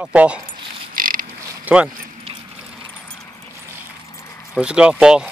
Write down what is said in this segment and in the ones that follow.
Golf ball. Come on. Where's the golf ball?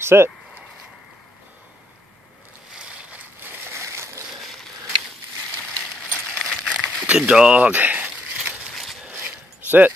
Sit. Good dog. Sit.